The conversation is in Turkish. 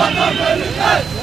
Vatanperverler!